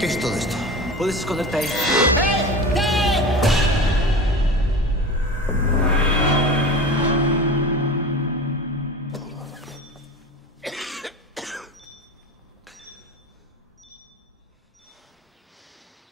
¿Qué es todo esto? Puedes esconderte ahí.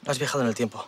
Has viajado en el tiempo.